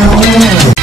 Yeah.